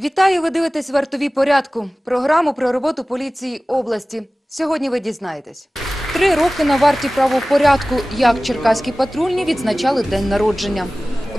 Вітаю! Ви дивитесь вартові порядку. Програму про роботу поліції області. Сьогодні ви дізнаєтесь. Три роки на варті правопорядку. Як черкаські патрульні відзначали день народження.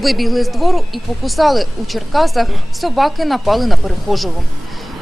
Вибігли з двору і покусали. У Черкасах собаки напали на перехожого.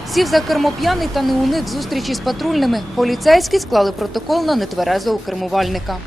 Сів за кермо п'яний та не уник зустрічі з патрульними. Поліцейські склали протокол на нетверезого кермувальника.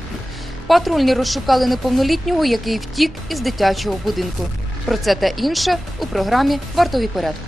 Патрульні розшукали неповнолітнього, який втік із дитячого будинку. Про це та інше у програмі Вартові порядку.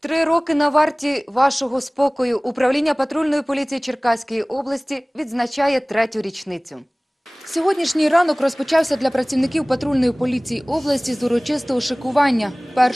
Три роки на варті вашого спокою управління патрульної поліції Черкаської області відзначає третю річницю. Сьогоднішній ранок розпочався для працівників патрульної поліції області з урочистого шикування.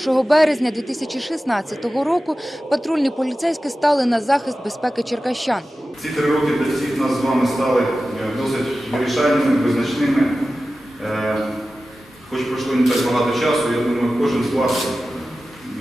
1 березня 2016 року патрульні поліцейські стали на захист безпеки черкащан. Ці три роки для всіх нас з вами стали е, досить вирішальними, визначними. Е, Хоч пройшло не так багато часу, я думаю, кожен з вас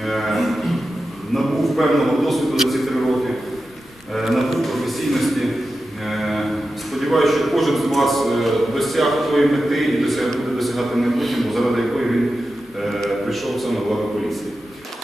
е, набув певного досвіду за ці три роки, набув професійності. Сподіваюся, що кожен з вас е, досяг тої мети і буде досягати майбутньому, заради якої він е, прийшов саме в лави поліції.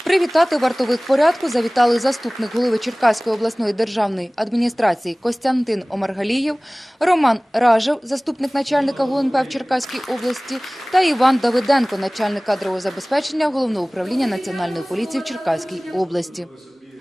Привітати вартових порядку завітали заступник голови Черкаської обласної державної адміністрації Костянтин Омаргалієв, Роман Ражев, заступник начальника ГУНП в Черкаській області, та Іван Давиденко, начальник кадрового забезпечення головного управління Національної поліції в Черкаській області.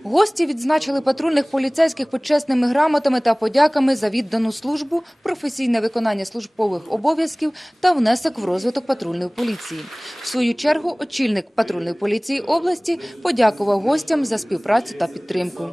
Гості відзначили патрульних поліцейських почесними грамотами та подяками за віддану службу, професійне виконання службових обов'язків та внесок в розвиток патрульної поліції. В свою чергу очільник патрульної поліції області подякував гостям за співпрацю та підтримку.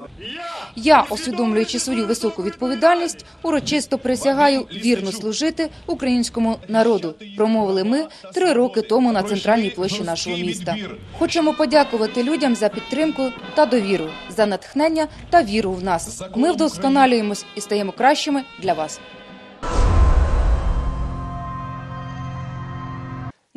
Я, усвідомлюючи свою високу відповідальність, урочисто присягаю вірно служити українському народу. Промовили ми три роки тому на центральній площі нашого міста. Хочемо подякувати людям за підтримку та довіру, за натхнення та віру в нас. Ми вдосконалюємось і стаємо кращими для вас.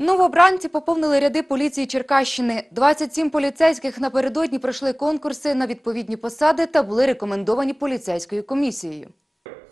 Новобранці поповнили ряди поліції Черкащини. 27 поліцейських напередодні пройшли конкурси на відповідні посади та були рекомендовані поліцейською комісією.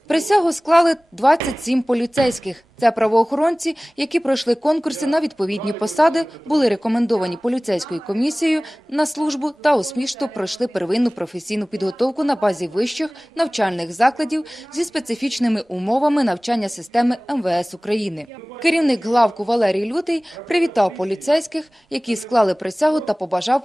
Присягу склали 27 поліцейських. Це правоохоронці, які пройшли конкурси на відповідні посади, були рекомендовані поліцейською комісією на службу та успішно пройшли первинну професійну підготовку на базі вищих навчальних закладів зі специфічними умовами навчання системи МВС України. Керівник главку Валерій Лютий привітав поліцейських, які склали присягу та побажав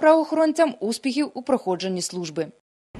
правоохоронцям успіхів у проходженні служби.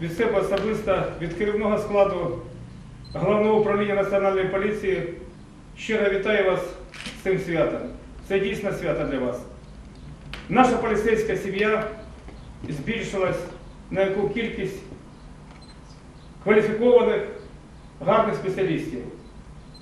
Від себе особисто, від керівного складу Головного управління Національної поліції щиро вітаю вас з цим святом. Це дійсно свято для вас. Наша поліцейська сім'я збільшилась на яку кількість кваліфікованих, гарних спеціалістів.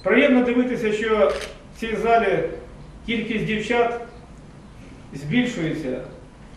Приємно дивитися, що в цій залі кількість дівчат збільшується.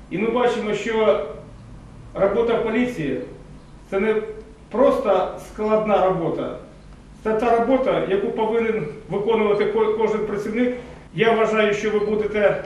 І ми бачимо, що робота поліції це не просто складна робота. Це та робота, яку повинен виконувати кожен працівник. Я вважаю, що ви будете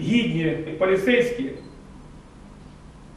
гідні поліцейські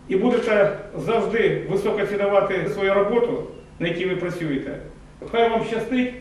і будете завжди високо цінувати свою роботу, на якій ви працюєте. Хай вам щастить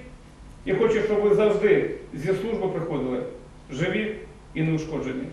і хочу, щоб ви завжди зі служби приходили живі і неушкоджені.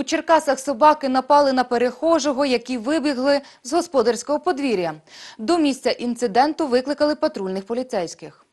У Черкасах собаки напали на перехожого, які вибігли з господарського подвір'я. До місця інциденту викликали патрульних поліцейських.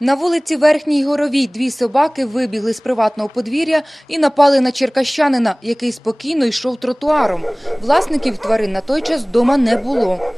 На вулиці Верхній Горовій дві собаки вибігли з приватного подвір'я і напали на черкащанина, який спокійно йшов тротуаром. Власників тварин на той час вдома не було.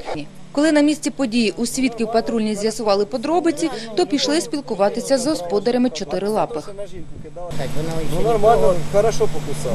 Коли на місці події у свідків патрульні з'ясували подробиці, то пішли спілкуватися з господарями чотирилапих. Ну нормально, хорошо.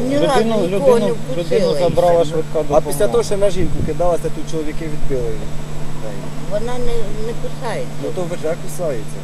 Ні разу Людину, нікого не людину, людину вкусила. забрала швидка допомога. А після того, що на жінку кидалася, тут чоловіки відбили її. Вона не, не кусається. Ну то вже кусається.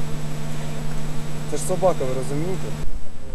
Це ж собака, ви розумієте?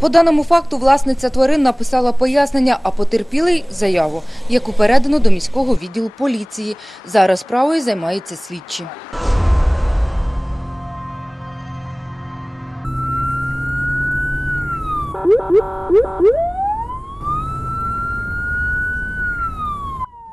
По даному факту власниця тварин написала пояснення, а потерпілий – заяву, яку передано до міського відділу поліції. Зараз справою займаються слідчі.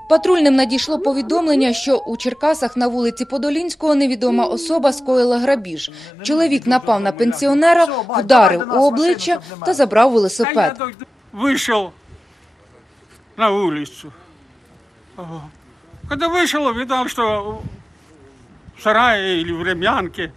Патрульним надійшло повідомлення, що у Черкасах на вулиці Подолінського невідома особа скоїла грабіж. Чоловік напав на пенсіонера, вдарив у обличчя та забрав велосипед. Вышел на. Ага. Когда вышел, увидал, что в сарае или в ремянке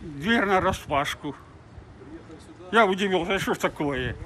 дверь на распашку. Я удивился, что ж такое.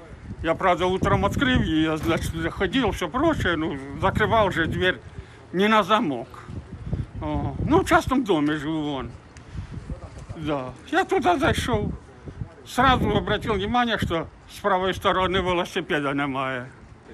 Я, правда, утром открыл ее, значит, заходил, все прочее, ну, закрывал же дверь не на замок. О, ну, в частном доме живу он. Да. Я туда зашел. Сразу обратил внимание, что с правой стороны велосипеда немає.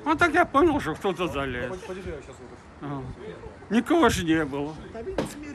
А так я понял, что кто-то залез. Никого ж не было.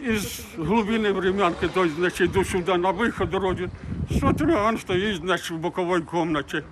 Из глубины временки, то есть, значит, иду сюда на выход вроде. Смотрю, он стоит, значит, в боковой комнате.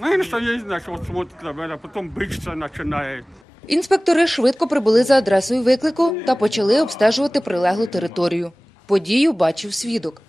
Ну, он стоит, значит, вот смотрит на меня, потом бычиться начинает. Інспектори швидко прибули за адресою виклику та почали обстежувати прилеглу територію. Подію бачив свідок.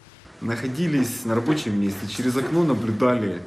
находились на рабочем месте, через окно наблюдали,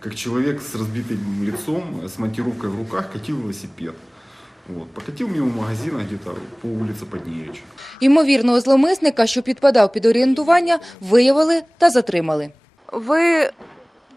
как человек с разбитым лицом, с монтировкой в руках катил велосипед. Вот. Покатил мимо магазина где-то по улице Подневич. Ймовірного зловмисника, що підпадав під орієнтування, виявили та затримали. Ви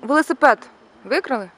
велосипед викрали?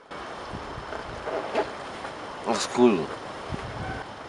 Откуда?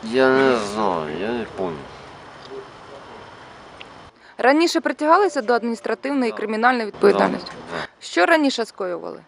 Я не знаю, я не помню. Раніше притягалися до адміністративної і кримінальної відповідальності. Да, Що раніше скоювали?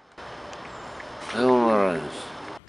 Я умираюсь.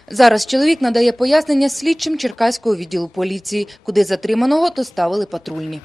Зараз чоловік надає пояснення слідчим Черкаського відділу поліції, куди затриманого доставили патрульні.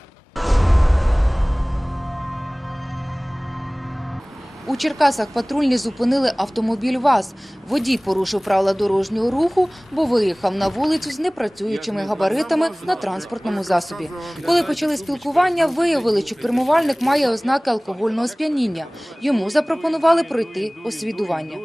У Черкасах патрульні зупинили автомобіль ВАЗ. Водій порушив правила дорожнього руху, бо виїхав на вулицю з непрацюючими габаритами на транспортному засобі. Коли почали спілкування, виявили, що кермувальник має ознаки алкогольного сп'яніння. Йому запропонували пройти освідування.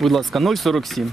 Будь ласка, 047.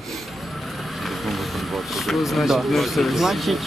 Що значить Да. Значить,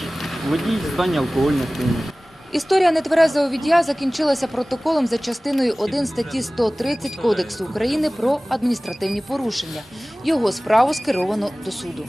водій здання алкогольне сп'яніння. Історія нетверезого віддія закінчилася протоколом за частиною 1 статті 130 Кодексу України про адміністративні порушення. Його справу скеровано до суду.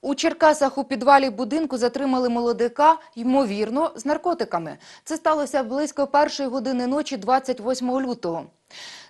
У Черкасах у підвалі будинку затримали молодика, ймовірно, з наркотиками. Це сталося близько першої години ночі 28 лютого.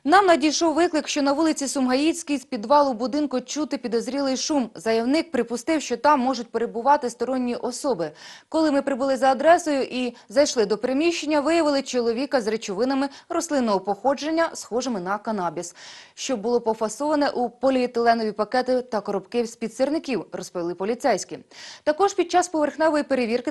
Нам надійшов виклик, що на вулиці Сумгаїцькій з підвалу будинку чути підозрілий шум. Заявник припустив, що там можуть перебувати сторонні особи. Коли ми прибули за адресою і зайшли до приміщення, виявили чоловіка з речовинами рослинного походження, схожими на канабіс, що було пофасоване у поліетиленові пакети та коробки з-під сирників, розповіли поліцейські. Також під час поверхневої перевірки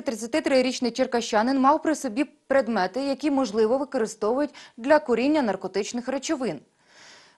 33-річний черкащанин мав при собі предмети, які, можливо, використовують для куріння наркотичних речовин.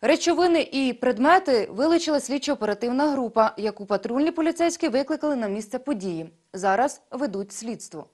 Речовини і предмети вилучила слідчо-оперативна група, яку патрульні поліцейські викликали на місце події. Зараз ведуть слідство.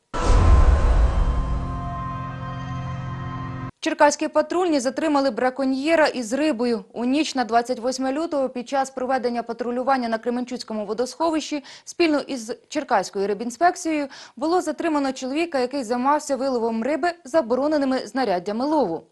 Черкаські патрульні затримали браконьєра із рибою. У ніч на 28 лютого під час проведення патрулювання на Кременчуцькому водосховищі спільно із Черкаською рибінспекцією було затримано чоловіка, який займався виловом риби забороненими знаряддями лову.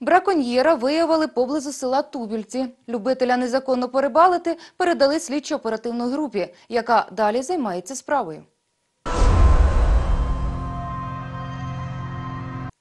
Браконьєра виявили поблизу села Тубільці. Любителя незаконно порибалити передали слідчо-оперативної групі, яка далі займається справою.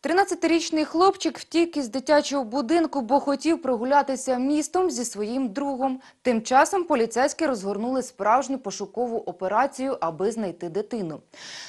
13-річний хлопчик втік із дитячого будинку, бо хотів прогулятися містом зі своїм другом. Тим часом поліцейські розгорнули справжню пошукову операцію, аби знайти дитину.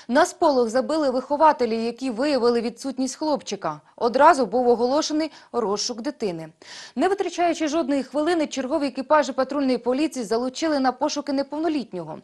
На сполох забили вихователі, які виявили відсутність хлопчика. Одразу був оголошений розшук дитини. Не витрачаючи жодної хвилини, чергові екіпажі патрульної поліції залучили на пошуки неповнолітнього.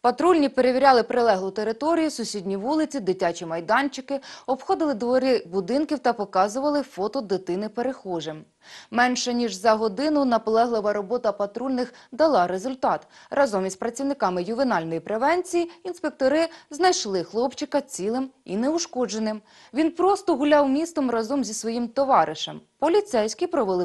Патрульні перевіряли прилеглу територію, сусідні вулиці, дитячі майданчики, обходили двори будинків та показували фото дитини перехожим. Менше ніж за годину наполеглива робота патрульних дала результат. Разом із працівниками ювенальної превенції інспектори знайшли хлопчика цілим і неушкодженим. Він просто гуляв містом разом зі своїм товаришем. Поліцейські провели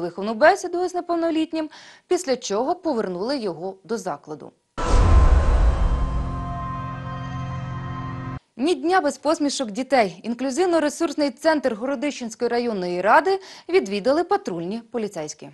виховну бесіду з неповнолітнім, після чого повернули його до закладу. Ні дня без посмішок дітей. Інклюзивно-ресурсний центр Городищенської районної ради відвідали патрульні поліцейські.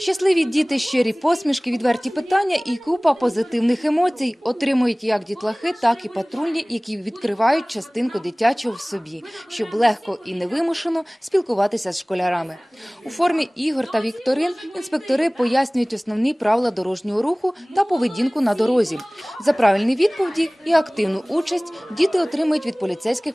Щасливі діти, щирі посмішки, відверті питання і купа позитивних емоцій отримують як дітлахи, так і патрульні, які відкривають частинку дитячого в собі, щоб легко і невимушено спілкуватися з школярами. У формі ігор та вікторин інспектори пояснюють основні правила дорожнього руху та поведінку на дорозі. За правильні відповіді і активну участь діти отримують від поліцейських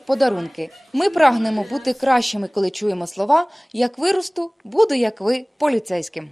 подарунки. Ми прагнемо бути кращими, коли чуємо слова «Як виросту, буду як ви поліцейським».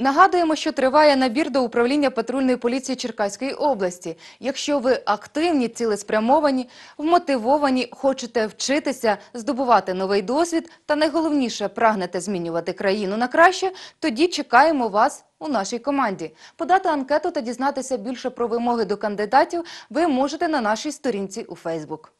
Нагадуємо, що триває набір до управління патрульної поліції Черкаської області. Якщо ви активні, цілеспрямовані, вмотивовані, хочете вчитися, здобувати новий досвід та найголовніше прагнете змінювати країну на краще, тоді чекаємо вас у нашій команді. Подати анкету та дізнатися більше про вимоги до кандидатів ви можете на нашій сторінці у Фейсбук.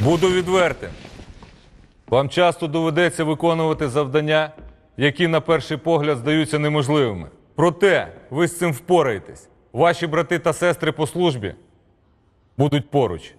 Буду відвертим. Вам часто доведеться виконувати завдання, які на перший погляд здаються неможливими. Проте ви з цим впораєтесь. Ваші брати та сестри по службі будуть поруч.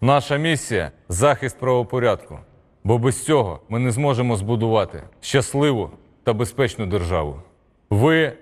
Наша місія захист правопорядку. Бо без цього ми не зможемо збудувати щасливу та безпечну державу. Ви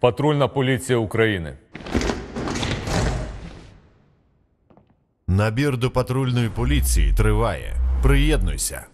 патрульна поліція України. Набір до патрульної поліції триває. Приєднуйся.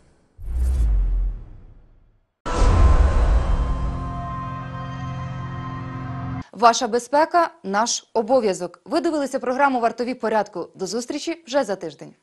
Ваша безпека наш обов'язок. Ви дивилися програму Вартові порядку. До зустрічі вже за тиждень.